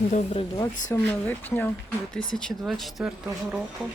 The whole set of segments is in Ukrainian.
Добре, 27 липня 2024 року.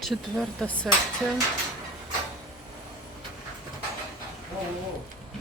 Четверта секція.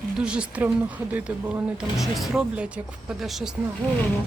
Дуже стрьомно ходити, бо вони там щось роблять, як впаде щось на голову.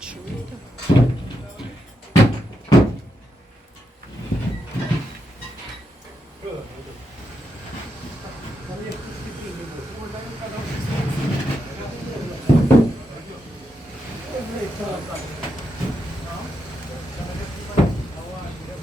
Чуєте?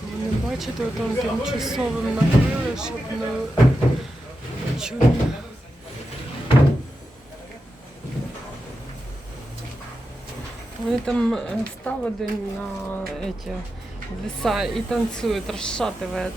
Ви не бачите, там тимчасовим накрили, щоб не чули. Вони там е, став один на эти веса і танцюють, розшатують.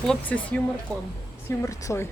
Хлопці з юморком, з юморцой.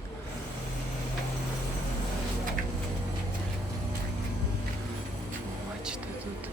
Бачите, тут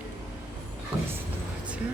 така ситуація.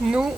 Ну,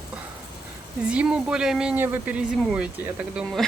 зиму более-менее вы перезимуете, я так думаю.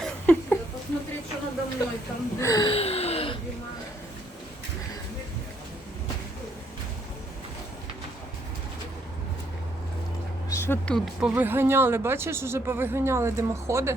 Посмотреть, что надо мной там. Що тут? Повиганяли, бачиш, вже повиганяли димоходи.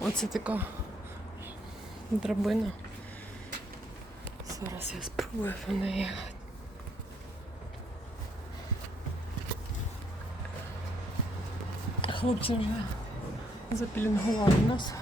Оце така драбина. Зараз я спробую по неї. Хлопці вже запілінгували нас.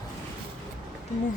Тому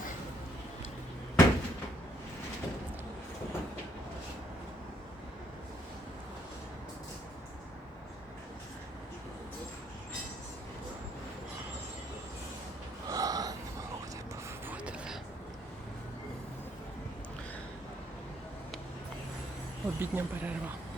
Обідня перерва.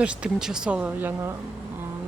Це ж тимчасово, я на,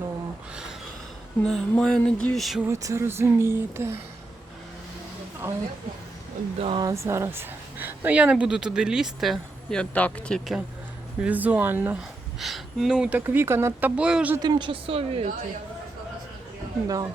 ну, не, маю надію, що ви це розумієте. А, да, зараз. Ну, я не буду туди лізти, я так тільки візуально. Ну, так Віка, над тобою вже тимчасові. Да. Не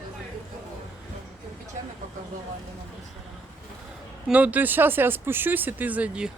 Ну, ты сейчас я спущусь, и ты зайди.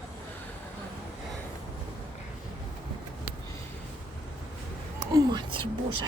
Матерь Божа.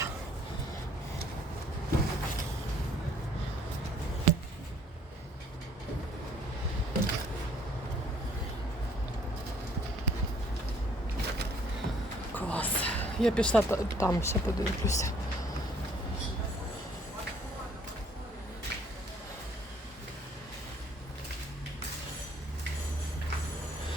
Клас. Я пішла там, ще подивлюся.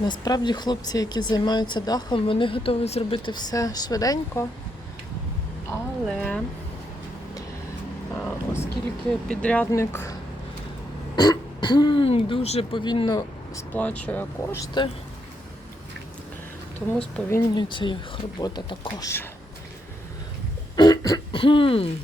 Насправді хлопці, які займаються дахом, вони готові зробити все швиденько. Але оскільки підрядник дуже повільно сплачує кошти, тому сповільнюється їх робота також.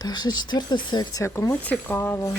Так що четверта секція, кому цікаво.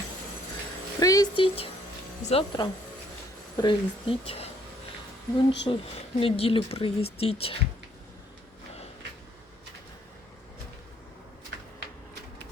Приїздіть завтра. Приїздіть. В іншу неділю приїздіть.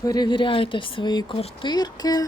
Перевіряйте свої квартирки.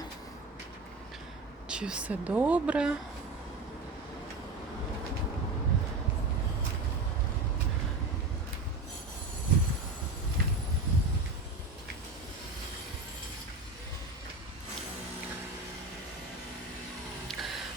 Чи все добре.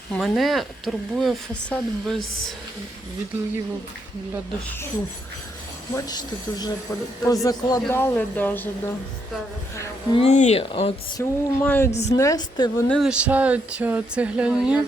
Мене турбує фасад без відливу для дощу. Бачите, тут вже позакладали навіть. Да. Ні, цю мають знести, вони лишають е, цегляні. не.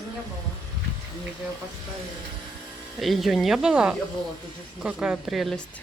Її не було? Не же ж ничего Какая прелесть.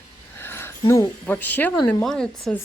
Ну, взагалі вони мають це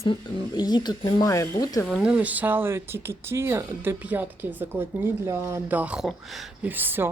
її тут не має бути. Вони лишали тільки ті, де п'ятки закладні для даху. І все.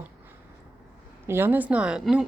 Я не знаю. Ну,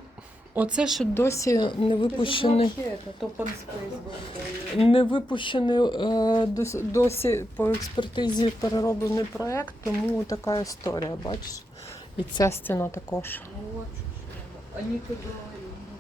оце що досі не випущений. Не випущений е, досі по експертизі перероблений проект, тому така історія, бачиш? І ця стіна також.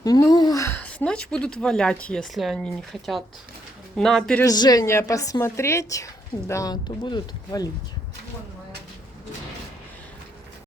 Ну, значит, будут валять, если они не хотят на опережение посмотреть, да, то будут валить.